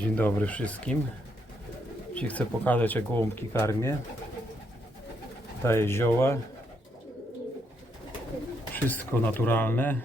Dzień dobry wszystkim. Ci chcę pokazać jak gołąbki karmię. Daję zioła. Wszystko naturalne.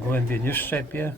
Gołębie nie szczepię.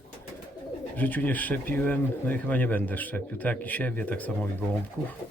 W życiu nie szczepiłem, no i chyba nie będę szczepił. Tak i siebie, tak samo i gołąbków.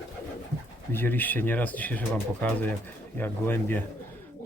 Widzieliście nieraz, dzisiejsze Wam pokażę jak, jak gołębie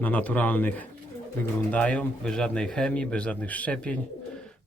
na naturalnych wyglądają. Bez żadnej chemii, bez żadnych szczepień.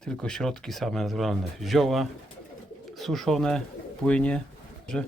Tylko środki same naturalne. Zioła, suszone, płynie. Że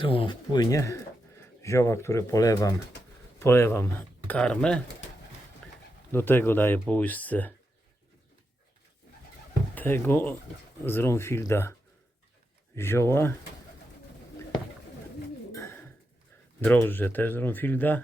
tu płynie zioła, które polewam, polewam karmę. Do tego daję po łyżce tego z Ronfielda zioła. Drożdże też z Ronfielda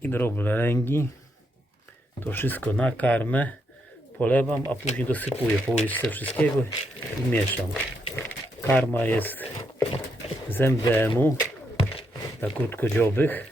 i drobne lęgi. To wszystko na karmę polewam, a później dosypuję po łyżce wszystkiego i mieszam. Karma jest z MDM-u dla krótkodziobych.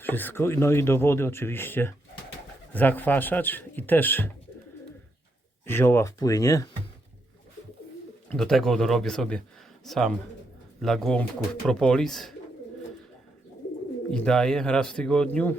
Wszystko. No i do wody oczywiście zakwaszacz i też zioła wpłynie. Do tego dorobię sobie sam dla gołąbków propolis i daję raz w tygodniu.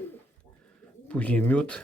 Później miód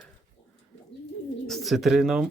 z cytryną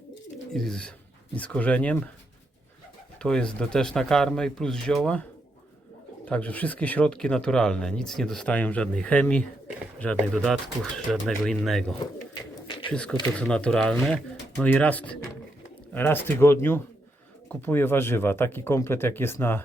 i z, i z korzeniem. To jest do, też na karmę i plus zioła. Także wszystkie środki naturalne. Nic nie dostają żadnej chemii, żadnych dodatków, żadnego innego. Wszystko to co naturalne. No i raz, raz w tygodniu kupuję warzywa. Taki komplet jak jest na,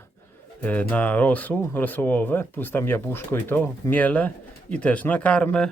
e, na rosół, rosołowe, plus tam jabłuszko i to, miele i też na karmę,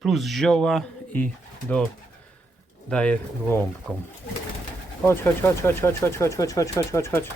plus zioła i do daję gołąbkom. Chodź, chodź, chodź, chodź, chodź, chodź, chodź, chodź, chodź, chodź, chodź, chodź.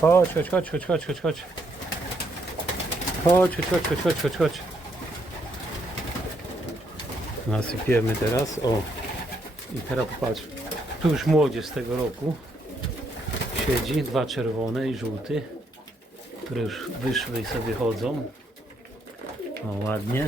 Chodź, chodź, chodź, chodź, chodź, chodź, chodź. Chodź, chodź, chodź, chodź, chodź, chodź, chodź. Nasypiemy teraz. O. I teraz popatrz. Tu już młodzież z tego roku siedzi. Dwa czerwone i żółty, które już wyszły i sobie chodzą. O, ładnie.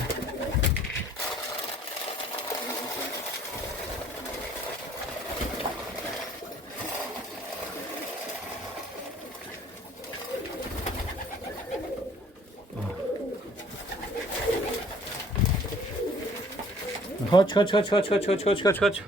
Chodź, chodź, chodź, chodź, chodź, chodź, chodź, chodź, chodź.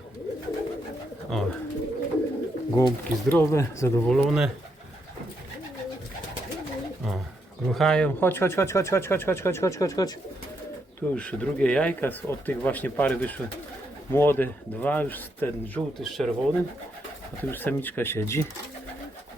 O. Gołąbki zdrowe, zadowolone. O. Ruchają. Chodź, chodź, chodź, chodź, chodź, chodź, chodź, chodź, chodź, chodź, chodź. Tu już drugie jajka, od tych właśnie pary wyszły młode, dwa, już ten żółty z czerwonym, a tu już samiczka siedzi.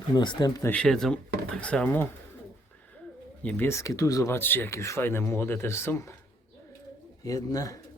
Tu następne siedzą tak samo. Niebieskie, tu zobaczcie jakie już fajne młode też są. Jedne.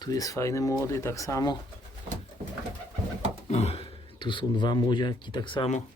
Tu jest fajny młody, tak samo. O, tu są dwa młodziaki, tak samo.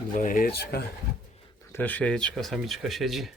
Dwa jajeczka. Tu też jajeczka, samiczka siedzi.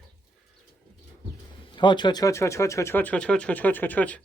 Chodź, chodź, chodź, chodź, chodź, chodź, chodź, chodź, chodź, chodź, chodź, chodź, chodź.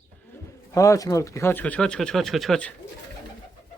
Chodź, malutki, chodź, chodź, chodź, chodź, chodź, chodź, chodź.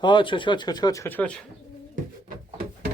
Chodź, chodź, chodź, chodź, chodź, chodź, chodź.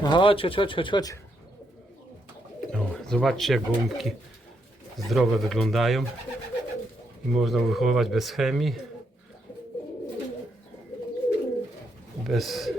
No Chodź, chodź, chodź, chodź, chodź. Zobaczcie jak gołąbki zdrowe wyglądają i można wychowywać bez chemii. Bez...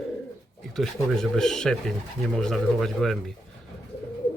I ktoś powie, że bez szczepień nie można wychować gołębi.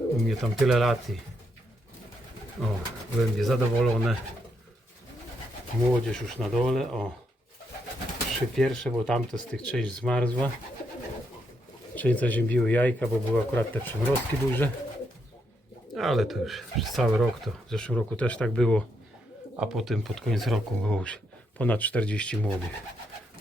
U mnie tam tyle lat i... O, gołębie zadowolone. Młodzież już na dole, o. Trzy pierwsze, bo tamte z tych część zmarzła. Część zaziębiły jajka, bo były akurat te przymrozki duże. Ale to już przez cały rok to. W zeszłym roku też tak było a potem pod koniec roku było już ponad 40 młodych.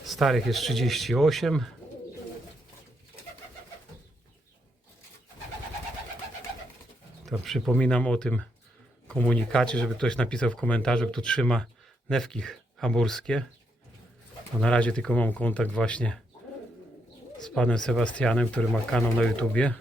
Starych jest 38. To przypominam o tym komunikacie, żeby ktoś napisał w komentarzu, kto trzyma newki hamburskie. Bo na razie tylko mam kontakt właśnie z panem Sebastianem, który ma kanał na YouTubie.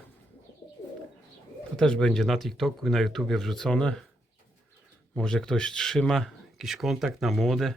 To też będzie na TikToku i na YouTubie wrzucone. Może ktoś trzyma jakiś kontakt na młode.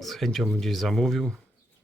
Z chęcią gdzieś zamówił,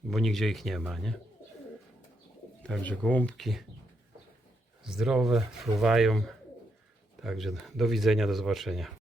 bo nigdzie ich nie ma, nie? Także gołąbki zdrowe, fruwają. Także do widzenia, do zobaczenia.